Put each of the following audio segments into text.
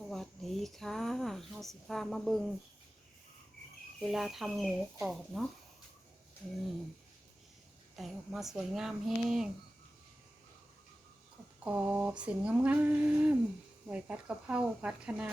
สวัสดีค่ะเฮาสิพามาเบิงเวลาทำหมูกรอบเนาะอืมแต่ออกมาสวยงามแห้งกรอบๆเส้นงามๆไว้พัดกระเพราพัดคะนา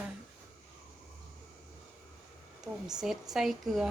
ต้มเสร็จใส่เกลือ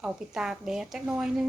เอาไปตากแดดจักหน่อยนึง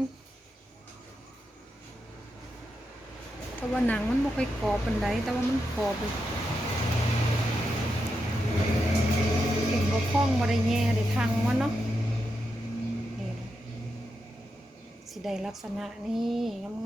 แต่ว่าหนังมันบ่ค่อยกรอบปานใดแต่ว่ามันกรอบอยู่เห็นบ่ คล้องบ่ได้แง่ได้ทางมันเนาะนี่สิได้ลักษณะนี้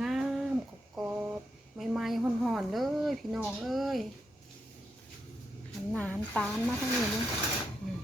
งามๆกรอบๆใหม่ๆห่อนๆเลย พี่น้องเอ้ยหันหนานตาลมาทั้งนี้เลยอืม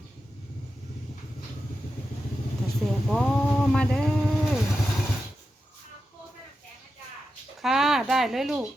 แต่เสียบ่มาเด้อค่ะ ได้เลยลูก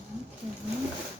aqui,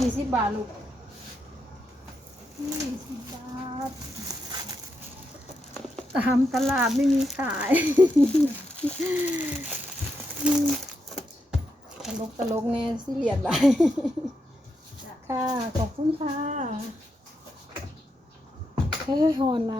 ยี่สิบบาทลูกยี่สิบบาท ตามตลาดไม่มีขายตลกตลกเนี่ยสิเหลียดไรค่ะ ขอบคุณค่ะเฮ้ยหอนไร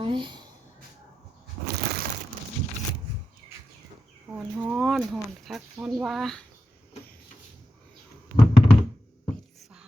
หอนหอนหอนคักหอนว่า ปิดฝา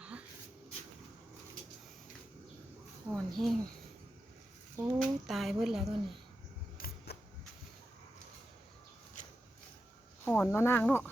อ่อนแห้งโอ้ยตายเบิดแล้วตัวนี้หอนเนาะนางเนาะ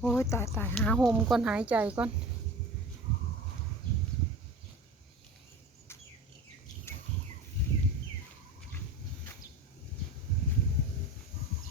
โอ้ยตายตายหาโฮมก่อนหายใจก่อน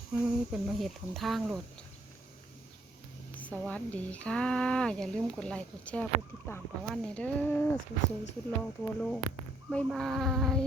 เฮ้ยเป็นมาเหตุผลทางรถ วัสดีค่ะ อย่าลืมกดไลค์กดแชร์กดติดตามประวันในเด้อสุดๆสุดโลตัวโลกบ๊ายบาย